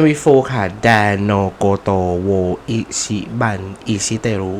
MV4 ค่ะ แดนโนโกโตโวอิชิบัน อิชิเตรุ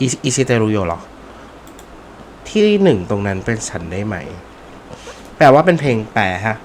อิอิชิเตรุโยหรอ ที่หนึ่งตรงนั้นเป็นฉันได้ไหม แปลว่าเป็นเพลงแปลฮะ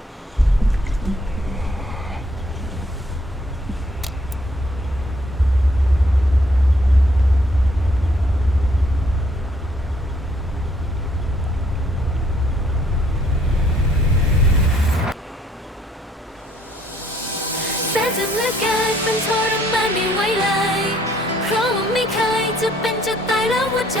เพราะว่าไม่เคยจะเป็นจะตายแล้วหัวใจ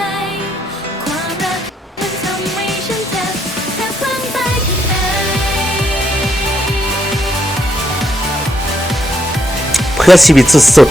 ความรักมันทำให้ฉันเจ็บแทบคลั่งตายข้างในเพื่อชีวิตสุด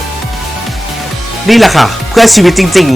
ๆ นี่แหละค่ะ เพื่อชีวิตจริง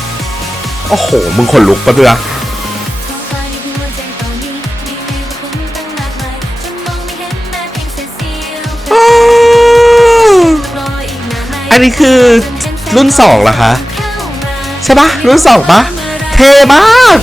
ๆ โอ้โห มึงขนลุกปะเดือ อันนี้คือรุ่นสองเหรอคะ ใช่ปะรุ่นสองปะเท่มาก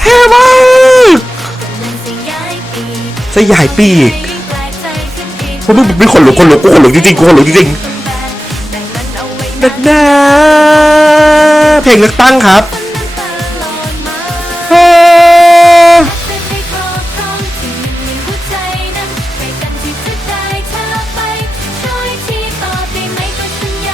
เท่มากกำลังจะย้ายปีกจะใหญ่ปีกยิ่งแปลกใจขึ้นอีกเพราะมึงเป็นขนลุกขนลุกกูขนลุกจริงๆกูขนลุกจริงแบ่งมันเอาไว้ๆดักดาเพลงเลือกตั้งครับ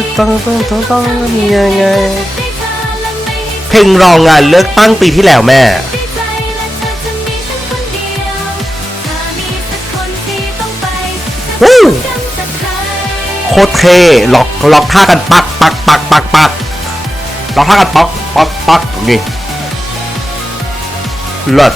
จะต้องต้องต้องต้องทำยังไง เพลงรองงานเลือกตั้งปีที่แล้วแม่ วู้โคตรเท่ล็อกล็อกท่ากันปักปักปักปักปักล็อกท่ากันปักปักปักนี่เลิศ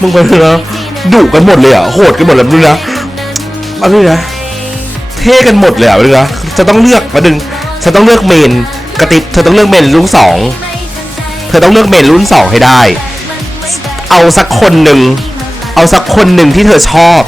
มึงไปเลยนะ ดุกันหมดเลยอะโหดกันหมดเลยมึงนะมาดูนะ เท่กันหมดเลยอะมึงนะจะต้องเลือกมาดึงฉันต้องเลือกเมนกระติบเธอต้องเลือกเมนรุ่นสองเธอต้องเลือกเมนรุ่นสองให้ได้ เอาสักคนหนึ่งเอาสักคนหนึ่งที่เธอชอบ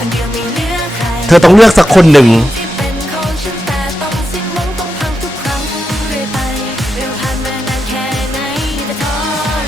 เธอต้องเลือกสักคนหนึ่งที่เป็นของฉันแต่ต้องสิ้นหวังต้องพังทุกครั้านมานานแค่ไหนแต่ท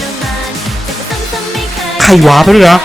รมานแต่ก็ซ้ำๆไม่เคยใครวะไปเลยนะ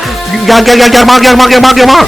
อยากอยากอยากอยากมากอยากมากอยากมากอยากมาก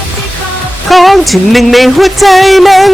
ของชิ้นหนึ่งในหัวใจนั้น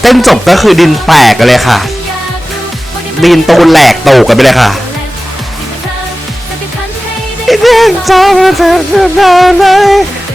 เต้นจบก็คือดินแตกกันเลยค่ะ ดินตูนแหลกโตกันไปเลยค่ะ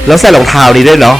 แล้วใส่รองเท้านี้ด้วยเนาะ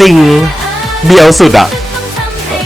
จริงเบียวสุดอะ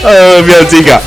เออเบียวจริงอะ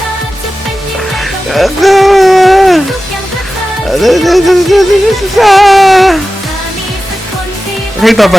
เพลงต่อไป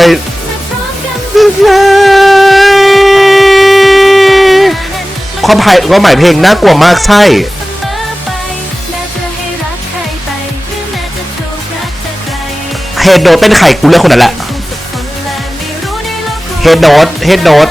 ความหมายความหมายเพลงน่ากลัวมากใช่ เฮดโนตเป็นไข่กูเลือกคนนั้นแหละ เฮดโนตเฮดโนต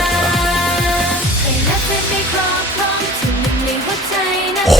โห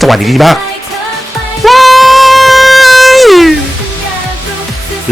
จังหวะนี้ดีมากว้าย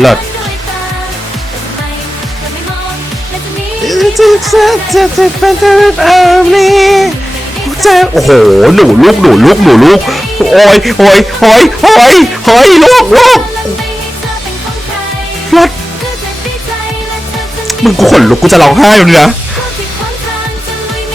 เลิศ จะจะจะจะเป็นเธอเอานี้ใจโอ้โห หนูลูกหนูลูกหนูลูกโอ้ยโอ้ยโอ้ยโอ้ยโอ้ยลูกลูกรถมึงกูขนลุกกูจะร้องไห้เลยนะ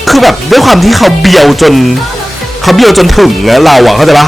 คือแบบด้วยความที่เขาเบียวจนเขาเบียวจนถึงนะเราอะเข้าใจปะ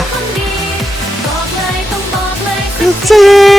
จริง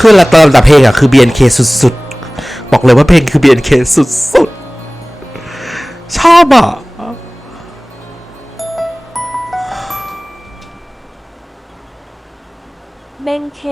คือละตอนแต่เพลงอะคือ BNK สุดๆ บอกเลยว่าเพลงคือ BNK สุดๆ ชอบอะเบงเค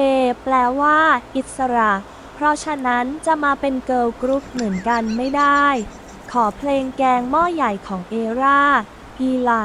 แปลว่า อิสระ เพราะฉะนั้นจะมาเป็นเกิร์ลกรุ๊ปเหมือนกันไม่ได้ ขอเพลงแกงหม้อใหญ่ของเอราพีลา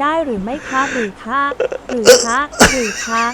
ได้หรือไม่คะหรือคะหรือคะหรือคะ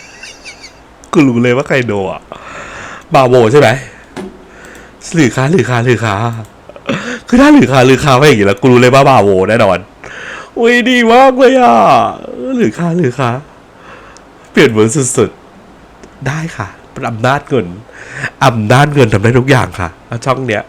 กูรู้เลยว่าใครโดอะ บาโวใช่ไหมหรือคาหรือคาหรือคาคือถ้าหรือคาหรือคาไม่อย่างนี้แล้วกูรู้เลยว่าบาโวแน่นอนอุ้ยดีมากเลยอะหรือคาหรือคาเปลี่ยนเวอร์สุดๆได้ค่ะอำนาจเงินอำนาจเงินทำได้ทุกอย่างค่ะช่องเนี้ย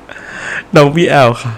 น้องพี่แอลค่ะ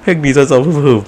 เพลงนี้จะจะเพิ่ม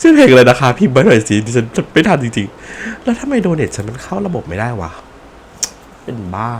ชื่อเพลงอะไรนะคะพิมพ์มาหน่อยสิดิฉันไม่ทันจริงๆ แล้วทำไมโดเนทฉันมันเข้าระบบไม่ได้วะ เป็นบ้า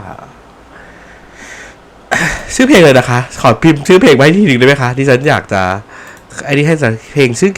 ชื่อเพลงเลยนะคะ ขอพิมพ์ชื่อเพลงไว้ที่หนึ่งได้ไหมคะที่ฉันอยากจะไอ้นี่ให้จะเพลงชื่อ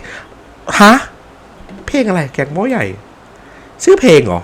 ฮะเพลงอะไรแกงหม้อใหญ่ ชื่อเพลงเหรอ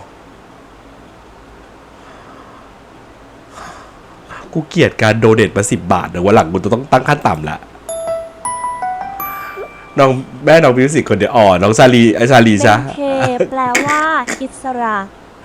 กูเกลียดการโดเนทมาสิบบาทเดี๋ยววันหลังกูจะต้องตั้งขั้นต่ำละน้องแม่น้องมิวสิกคนเดียวอ๋อน้องชาลีไอชาลีจ้ะเคแปลว่าอิสระ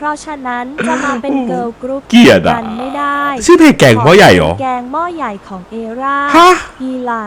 ราะฉะนั้นจะมาเป็นเกิร์ลกรุ๊ปเกลียดอะ กันไม่ได้ชื่อเพลงแกงหม้อใหญ่เหรอขเป็นแกงหม้อใหญ่ของเอราฮะพีลา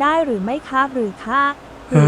ได้หรือไม่คะหรือคะ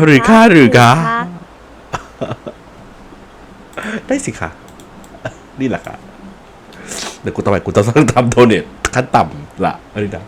หรือคะหรือคะได้สิค่ะ นี่แหละค่ะ เดี๋ยวกูต่อไปกูต้องทำโดเนทขั้นต่ำละอันนี้นะ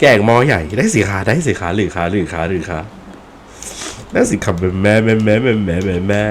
แกงหม้อใหญ่ได้สิคะได้สิคะหรือคะหรือคะหรือคะได้สิคะแม่แม่แม่แม่แม่แม่แม่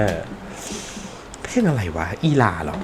เพลงอะไรวะ อีลาเหรอ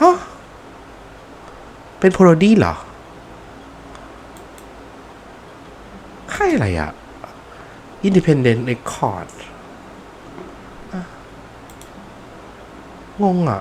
ฮะ เป็นโพโรดี้เหรอค่ายอะไรอะ Independent Record อะงงอะ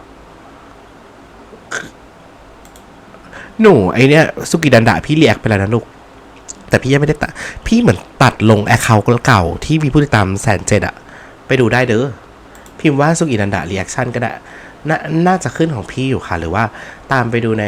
หนูไอเนี้ยสุกิดันดาพี่เรียกไปแล้วนะลูก แต่พี่ยังไม่ได้ตัด พี่เหมือนตัดลงแอคเคาท์เก่าที่มีผู้ติดตามแสนเจ็ดอะไปดูได้เด้อ พิมพ์ว่าสุกินันดาเรีแอคชั่นก็ได้นน่าจะขึ้นของพี่อยู่ค่ะ หรือว่าตามไปดูใน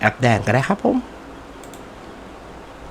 แอปแดงก็ได้ครับผม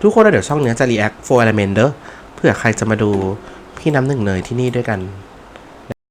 ทุกคนเดี๋ยวช่องเนี้จะรีแอคโฟร์เอลเมนเด้อเผื่อใครจะมาดูพี่น้ำหนึ่งเนยที่นี่ด้วยกัน